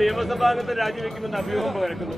നിയമസഭാംഗത്തെ രാജിവെക്കുമെന്ന് അഭ്യൂഹം പകർക്കുന്നു.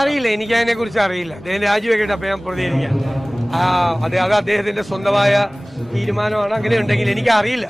അറിയില്ല എനിക്ക് അതിനെ കുറിച്ച് അറിയില്ല. അദ്ദേഹം രാജിവെക്കട്ടെ അപ്പൊ ഞാൻ പ്രതികരിക്കാം അതെ അത് അദ്ദേഹത്തിന്റെ സ്വന്തമായ തീരുമാനമാണ്. അങ്ങനെ ഉണ്ടെങ്കിൽ എനിക്ക് അറിയില്ല.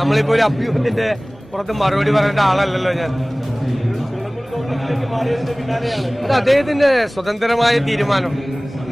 നമ്മളിപ്പോ ഒരു അഭ്യൂഹത്തിന്റെ പുറത്ത് മറുപടി പറയേണ്ട ആളല്ലല്ലോ ഞാൻ. അത് അദ്ദേഹത്തിന്റെ സ്വതന്ത്രമായ തീരുമാനം.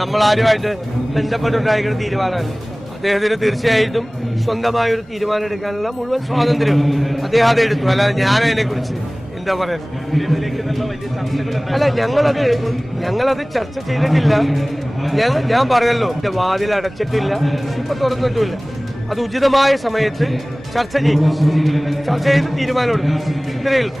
നമ്മൾ ആരുമായിട്ട് ബന്ധപ്പെട്ടുണ്ടായിരിക്കുന്ന തീരുമാനമല്ല? അദ്ദേഹത്തിന് തീർച്ചയായിട്ടും സ്വന്തമായ ഒരു തീരുമാനം എടുക്കാനുള്ള മുഴുവൻ സ്വാതന്ത്ര്യം അദ്ദേഹം അത് എടുത്തു. അല്ലാതെ ഞാൻ അതിനെ കുറിച്ച് എന്താ ചർച്ചകൾ അല്ല ഞങ്ങളത് ഞങ്ങളത് ചർച്ച ചെയ്തിട്ടില്ല. ഞങ്ങൾ ഞാൻ പറഞ്ഞല്ലോ എന്റെ വാതിൽ അടച്ചിട്ടില്ല ഇപ്പൊ തുറന്നിട്ടില്ല അത് ഉചിതമായ സമയത്ത് ചർച്ച ചെയ്യും. ചർച്ച ചെയ്ത് തീരുമാനമെടുക്കും. ഇത്രയേ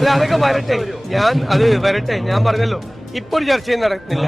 അല്ല അതൊക്കെ വരട്ടെ. ഞാൻ അത് വരട്ടെ. ഞാൻ പറഞ്ഞല്ലോ ഇപ്പൊ ഒരു ചർച്ചയും നടക്കുന്നില്ല.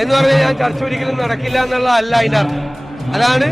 എന്ന് പറഞ്ഞാൽ ഞാൻ ചർച്ച ഒരിക്കലും നടക്കില്ല എന്നുള്ളതല്ല അതിന്റെ അർത്ഥം അതാണ്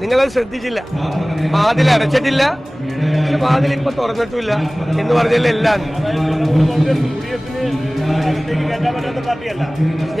നിങ്ങളത് ശ്രദ്ധിച്ചില്ല. വാതിൽ അടച്ചിട്ടില്ല. വാതിൽ ഇപ്പൊ തുറന്നിട്ടില്ല എന്ന് പറഞ്ഞാൽ എല്ലാം.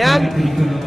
ഞാൻ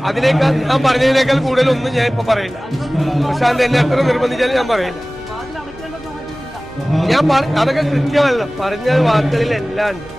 അതിനേക്കാൾ ഞാൻ പറഞ്ഞതിനേക്കാൾ കൂടുതൽ ഒന്നും ഞാൻ ഇപ്പൊ പറയില്ല. പ്രശാന്ത് എന്നെ എത്ര നിർബന്ധിച്ചാലും ഞാൻ പറയില്ല. ഞാൻ അതൊക്കെ കൃത്യമല്ല. പറഞ്ഞ വാക്കുകളിലെല്ലാം. ഉണ്ട്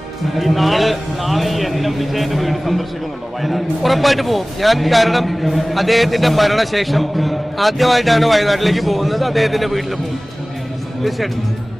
ഉറപ്പായിട്ട് പോകും. ഞാൻ കാരണം അദ്ദേഹത്തിന്റെ മരണശേഷം ആദ്യമായിട്ടാണ് വയനാട്ടിലേക്ക് പോകുന്നത്. അദ്ദേഹത്തിന്റെ വീട്ടിൽ പോകും. തീർച്ചയായിട്ടും.